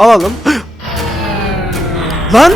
Alalım. Lan!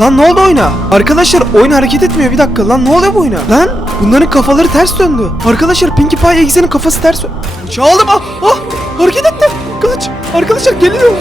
Lan ne oldu oyuna? Arkadaşlar oyun hareket etmiyor bir dakika lan ne oluyor bu oyuna? Lan bunların kafaları ters döndü. Arkadaşlar Pinkie Pie Exe'nin kafası ters döndü. Çaldım ah, ah hareket etti. Kaç. Arkadaşlar geliyor.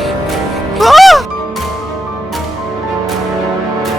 Aa!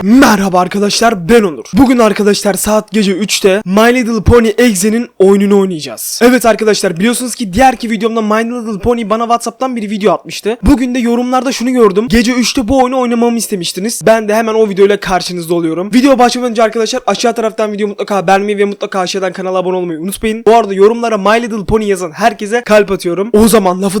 Merhaba arkadaşlar ben Onur. Bugün arkadaşlar saat gece 3'te My Little Pony Exe'nin oyununu oynayacağız. Evet arkadaşlar biliyorsunuz ki diğerki videomda My Little Pony bana Whatsapp'tan bir video atmıştı. Bugün de yorumlarda şunu gördüm. Gece 3'te bu oyunu oynamamı istemiştiniz. Ben de hemen o videoyla karşınızda oluyorum. Video başlamadan önce arkadaşlar aşağı taraftan video mutlaka beğenmeyi ve mutlaka aşağıdan kanala abone olmayı unutmayın. Bu arada yorumlara My Little Pony yazan herkese kalp atıyorum. O zaman lafı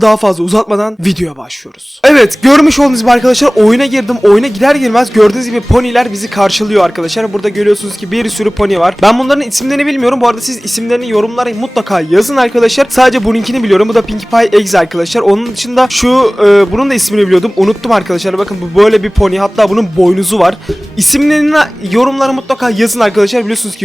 daha fazla uzatmadan videoya başlıyoruz. Evet görmüş olduğunuz gibi arkadaşlar oyuna girdim. Oyuna girer girmez gördüğünüz gibi poniler bizi karşılıyor arkadaşlar. Burada görüyorsunuz ki bir sürü pony var. Ben bunların isimlerini bilmiyorum. Bu arada siz isimlerini yorumlara mutlaka yazın arkadaşlar. Sadece bununkini biliyorum. Bu da Pinkie Pie Eggs arkadaşlar. Onun dışında şu e, bunun da ismini biliyordum. Unuttum arkadaşlar. Bakın bu böyle bir pony. Hatta bunun boynuzu var. İsimlerini yorumlara mutlaka yazın arkadaşlar. Biliyorsunuz ki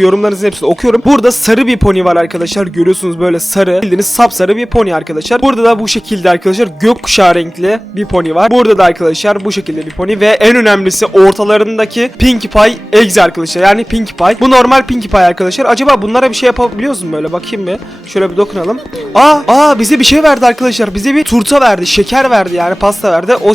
yorumlarınızın hepsini okuyorum. Burada sarı bir pony var arkadaşlar. Görüyorsunuz böyle sarı. Bildiğiniz sapsarı bir pony arkadaşlar. Burada da bu şekilde arkadaşlar gökkuşağı renkli bir pony var. Burada da arkadaşlar bu şekilde bir pony ve en önemlisi ortalarındaki Pinkie Pie Eggs arkadaşlar. Yani Pinkie Pie. Bu normal Pinkie Pie arkadaşlar. Acaba bunlara bir şey yapabiliyoruz mu böyle? Bakayım bir. Şöyle bir dokunalım. Aa, aa bize bir şey verdi arkadaşlar. Bize bir turta verdi. Şeker verdi yani pasta verdi. O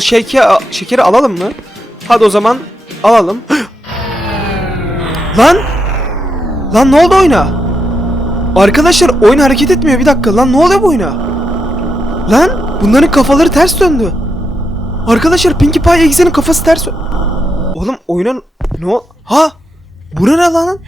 şeker şekeri alalım mı? Hadi o zaman alalım. Lan! Lan ne oldu oyuna? Arkadaşlar oyun hareket etmiyor bir dakika lan ne oluyor bu oyuna? Lan bunların kafaları ters döndü. Arkadaşlar Pinkie Pie Exe'nin kafası ters dö- Oğlum oyuna ne o- Ha! Bu ne lan?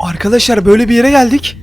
Arkadaşlar böyle bir yere geldik.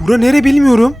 Bura nere bilmiyorum.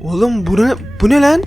Oğlum bu ne, bu ne lan?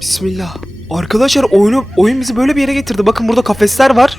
Bismillah. Arkadaşlar oyunu oyun bizi böyle bir yere getirdi. Bakın burada kafesler var.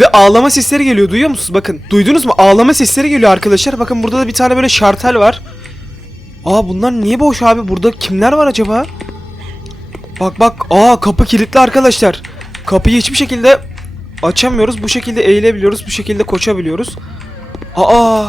Ve ağlama sesleri geliyor. Duyuyor musunuz? Bakın. Duydunuz mu? Ağlama sesleri geliyor arkadaşlar. Bakın burada da bir tane böyle şartel var. Aa bunlar niye boş abi? Burada kimler var acaba? Bak bak. Aa kapı kilitli arkadaşlar. Kapıyı hiçbir şekilde açamıyoruz. Bu şekilde eğilebiliyoruz. Bu şekilde koşabiliyoruz. Aa.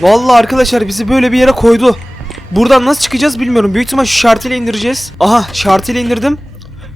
Vallahi arkadaşlar bizi böyle bir yere koydu. Buradan nasıl çıkacağız bilmiyorum. Büyük ihtimal şu şartıyla indireceğiz. Aha şartıyla indirdim.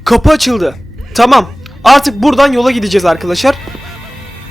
Kapı açıldı. Tamam. Artık buradan yola gideceğiz arkadaşlar.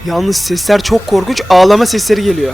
Yalnız sesler çok korkunç. Ağlama sesleri geliyor.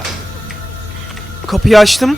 Kapıyı açtım.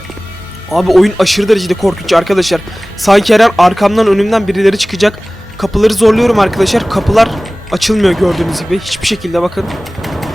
Abi oyun aşırı derecede korkunç arkadaşlar. Sanki her an arkamdan önümden birileri çıkacak. Kapıları zorluyorum arkadaşlar. Kapılar açılmıyor gördüğünüz gibi. Hiçbir şekilde bakın.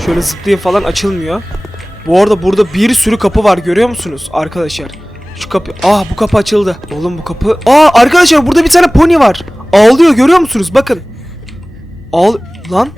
Şöyle zıplayıp falan açılmıyor. Bu arada burada bir sürü kapı var görüyor musunuz arkadaşlar? Şu kapı. Ah bu kapı açıldı. Oğlum bu kapı. Aa arkadaşlar burada bir tane pony var. Ağlıyor görüyor musunuz? Bakın. Ağl lan.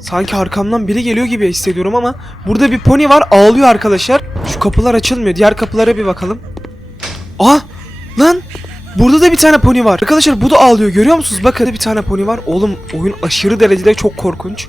Sanki arkamdan biri geliyor gibi hissediyorum ama burada bir pony var ağlıyor arkadaşlar. Şu kapılar açılmıyor. Diğer kapılara bir bakalım. Ah lan Burada da bir tane pony var. Arkadaşlar bu da ağlıyor görüyor musunuz? Bakın bir tane pony var. Oğlum oyun aşırı derecede çok korkunç.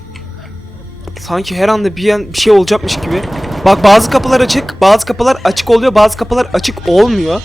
Sanki her anda bir, an, bir şey olacakmış gibi. Bak bazı kapılar açık, bazı kapılar açık oluyor, bazı kapılar açık olmuyor.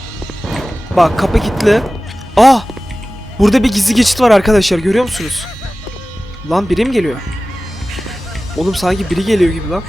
Bak kapı kilitli. Ah! Burada bir gizli geçit var arkadaşlar görüyor musunuz? Lan biri mi geliyor? Oğlum sanki biri geliyor gibi lan.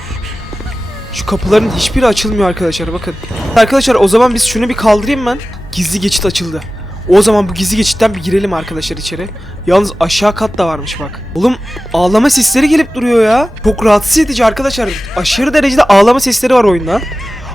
Şu kapıların hiçbiri açılmıyor arkadaşlar bakın. Arkadaşlar o zaman biz şunu bir kaldırayım ben. Gizli geçit açıldı. O zaman bu gizli geçitten bir girelim arkadaşlar içeri. Yalnız aşağı kat da varmış bak. Oğlum ağlama sesleri gelip duruyor ya. Çok rahatsız edici arkadaşlar. Aşırı derecede ağlama sesleri var oyunda.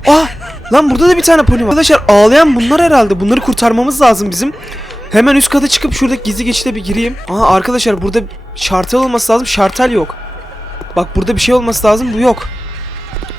Ah! Lan burada da bir tane pony var. Arkadaşlar ağlayan bunlar herhalde. Bunları kurtarmamız lazım bizim. Hemen üst kata çıkıp şuradaki gizli geçite bir gireyim. Aa arkadaşlar burada şartel olması lazım. Şartel yok. Bak burada bir şey olması lazım. Bu yok.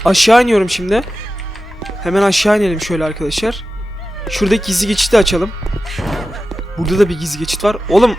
Aşağı iniyorum şimdi. Hemen aşağı inelim şöyle arkadaşlar. Şuradaki gizli geçiti açalım. Burada da bir gizli geçit var. Oğlum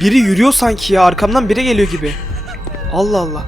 biri yürüyor sanki ya. Arkamdan biri geliyor gibi. Allah Allah.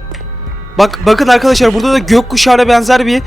Bak bakın arkadaşlar burada da gökkuşağına benzer bir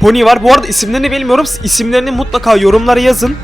pony var. Bu arada isimlerini bilmiyorum. İsimlerini mutlaka yorumlara yazın.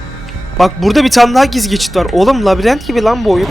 Bak burada bir tane daha gizli geçit var. Oğlum labirent gibi lan bu oyun.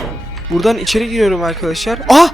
Buradan içeri giriyorum arkadaşlar. Ah!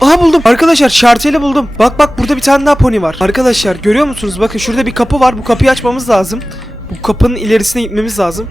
Aha buldum. Arkadaşlar şarteli buldum. Bak bak burada bir tane daha pony var. Arkadaşlar görüyor musunuz? Bakın şurada bir kapı var. Bu kapıyı açmamız lazım. Bu kapının ilerisine gitmemiz lazım.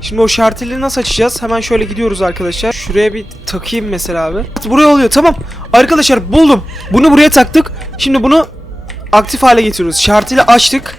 Şimdi o şarteli nasıl açacağız? Hemen şöyle gidiyoruz arkadaşlar. Şuraya bir takayım mesela abi. Buraya oluyor. Tamam. Arkadaşlar buldum. Bunu buraya taktık. Şimdi bunu aktif hale getiriyoruz. Şarteli açtık.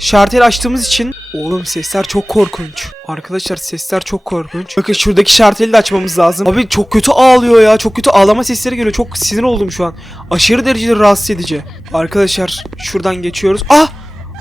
Şartel açtığımız için oğlum sesler çok korkunç. Arkadaşlar sesler çok korkunç. Bakın şuradaki şarteli de açmamız lazım. Abi çok kötü ağlıyor ya. Çok kötü ağlama sesleri geliyor. Çok sinir oldum şu an. Aşırı derecede rahatsız edici. Arkadaşlar şuradan geçiyoruz. Ah!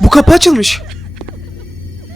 Bu kapı açılmış.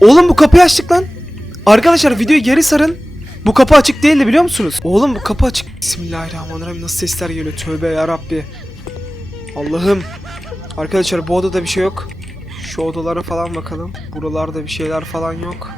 Oğlum bu kapıyı açtık lan. Arkadaşlar videoyu geri sarın. Bu kapı açık değildi biliyor musunuz? Oğlum bu kapı açık. Bismillahirrahmanirrahim. Nasıl sesler geliyor? Tövbe yarabbi. Allah'ım. Arkadaşlar bu odada bir şey yok. Şu odalara falan bakalım. Buralarda bir şeyler falan yok.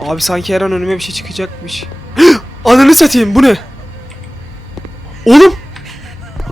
Abi sanki her an önüme bir şey çıkacakmış. Ananı satayım bu ne? Oğlum.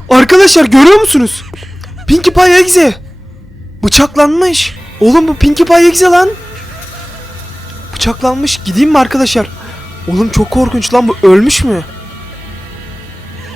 Arkadaşlar görüyor musunuz? Pinkie Pie Exe. Bıçaklanmış. Oğlum bu Pinkie Pie Exe lan. Bıçaklanmış. Gideyim mi arkadaşlar? Oğlum çok korkunç lan bu ölmüş mü?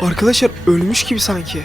Arkadaşlar ölmüş gibi sanki.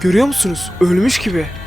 Görüyor musunuz? Ölmüş gibi.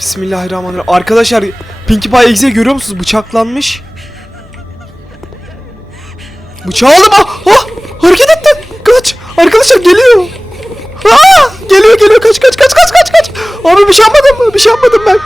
Bismillahirrahmanirrahim. Arkadaşlar Pinkie Pie Exe görüyor musunuz? Bıçaklanmış. Bıçağı aldım. Ah, ah, hareket etti. Kaç. Arkadaşlar geliyor. Aa, geliyor geliyor. Kaç kaç kaç kaç kaç kaç. Abi bir şey yapmadım? Bir şey yapmadım ben.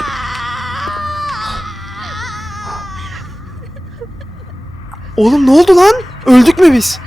Oğlum ne oldu lan? Öldük mü biz?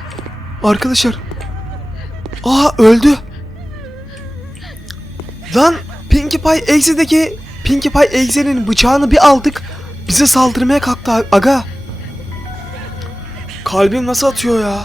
Arkadaşlar. Aa öldü. Lan Pinkie Pie Exe'deki Pinkie Pie Exe'nin bıçağını bir aldık. Bize saldırmaya kalktı aga. Kalbim nasıl atıyor ya?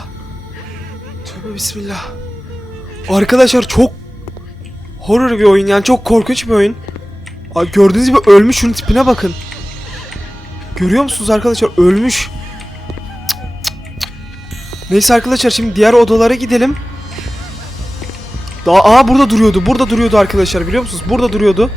Tövbe bismillah. Arkadaşlar çok horror bir oyun yani çok korkunç bir oyun. Aa, gördüğünüz gibi ölmüş şunun tipine bakın. Görüyor musunuz arkadaşlar ölmüş. Neyse arkadaşlar şimdi diğer odalara gidelim. Daha aa burada duruyordu. Burada duruyordu arkadaşlar biliyor musunuz? Burada duruyordu.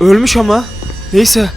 Ölmüş ama. Neyse.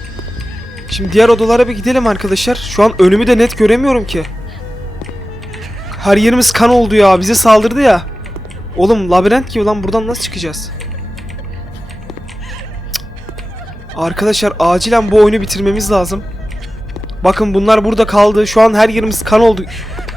Şimdi diğer odalara bir gidelim arkadaşlar. Şu an önümü de net göremiyorum ki. Her yerimiz kan oldu ya. Bize saldırdı ya. Oğlum labirent gibi lan buradan nasıl çıkacağız? Arkadaşlar acilen bu oyunu bitirmemiz lazım. Bakın bunlar burada kaldı. Şu an her yerimiz kan oldu.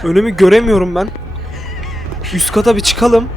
Önümü göremiyorum ben. Üst kata bir çıkalım.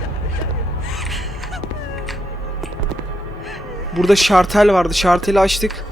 Burada şartel vardı. Şarteli açtık.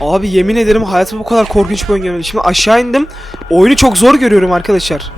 Abi yemin ederim hayatımda bu kadar korkunç bir oyun görmedim. Şimdi aşağı indim. Oyunu çok zor görüyorum arkadaşlar.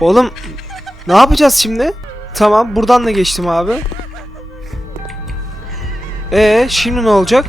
Oğlum ne yapacağız şimdi? Tamam buradan da geçtim abi. Ee şimdi ne olacak?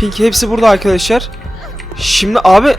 Pinky hepsi burada arkadaşlar. Şimdi abi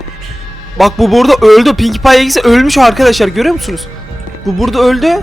bak bu burada öldü. Pinkie Pie ikisi ölmüş arkadaşlar görüyor musunuz? Bu burada öldü.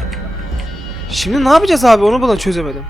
Şimdi ne yapacağız abi onu bana çözemedim.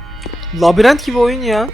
Labirent gibi oyun ya.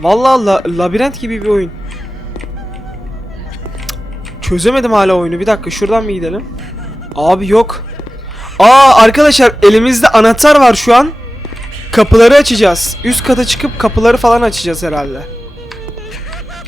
Vallahi la- labirent gibi bir oyun. Çözemedim hala oyunu. Bir dakika şuradan bir gidelim. Abi yok. Aa arkadaşlar elimizde anahtar var şu an. Kapıları açacağız. Üst kata çıkıp kapıları falan açacağız herhalde.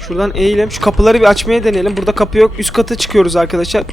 Şuradan eğilelim. Şu kapıları bir açmaya deneyelim. Burada kapı yok. Üst kata çıkıyoruz arkadaşlar.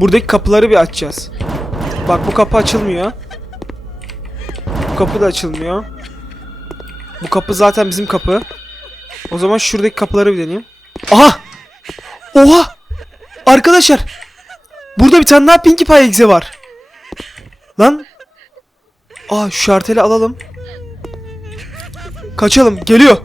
Buradaki kapıları bir açacağız. Bak bu kapı açılmıyor. Bu kapı da açılmıyor. Bu kapı zaten bizim kapı. O zaman şuradaki kapıları bir deneyeyim. Aha! Oha! Arkadaşlar! Burada bir tane daha Pinkie Pie egze var. Lan! Aa şu şarteli alalım. Kaçalım. Geliyor.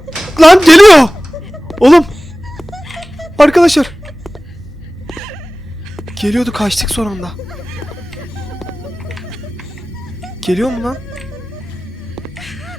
Lan geliyor! Oğlum! Arkadaşlar! Geliyordu kaçtık son anda. Geliyor mu lan?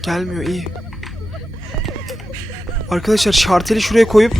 Gelmiyor iyi. Arkadaşlar şarteli şuraya koyup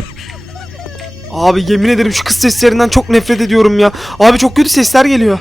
Abi yemin ederim şu kız seslerinden çok nefret ediyorum ya. Abi çok kötü sesler geliyor.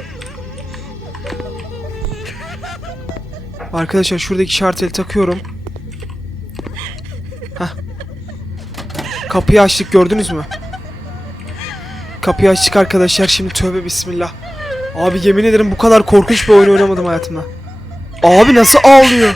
Arkadaşlar şuradaki şarteli takıyorum. Heh. Kapıyı açtık gördünüz mü? Kapıyı açtık arkadaşlar şimdi tövbe bismillah. Abi yemin ederim bu kadar korkunç bir oyun oynamadım hayatımda. Abi nasıl ağlıyor?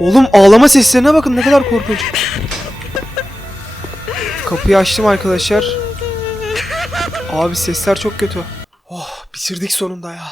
Oğlum ağlama seslerine bakın ne kadar korkunç. Kapıyı açtım arkadaşlar. Abi sesler çok kötü. Oh bitirdik sonunda ya.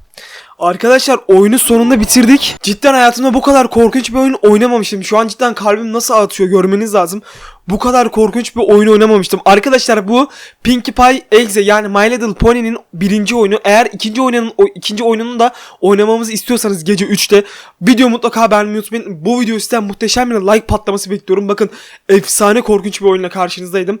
Arkadaşlar oyunu sonunda bitirdik. Cidden hayatımda bu kadar korkunç bir oyun oynamamıştım. Şu an cidden kalbim nasıl atıyor görmeniz lazım. Bu kadar korkunç bir oyun oynamamıştım. Arkadaşlar bu Pinkie Pie Exe yani My Little Pony'nin birinci oyunu. Eğer ikinci oyunun ikinci oyununu da oynamamızı istiyorsanız gece 3'te video mutlaka beğenmeyi unutmayın. Bu video sizden muhteşem bir like patlaması bekliyorum. Bakın efsane korkunç bir oyunla karşınızdaydım.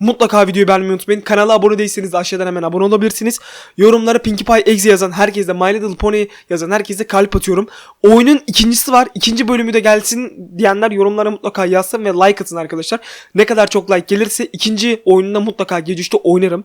Mutlaka videoyu beğenmeyi unutmayın. Kanala abone değilseniz de aşağıdan hemen abone olabilirsiniz. Yorumlara Pinkie Pie Exe yazan herkese My Little Pony yazan herkese kalp atıyorum. Oyunun ikincisi var. İkinci bölümü de gelsin diyenler yorumlara mutlaka yazsın ve like atın arkadaşlar. Ne kadar çok like gelirse ikinci oyununda mutlaka gece 3'te oynarım.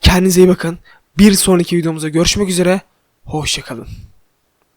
Kendinize iyi bakın. Bir sonraki videomuzda görüşmek üzere. Hoşçakalın.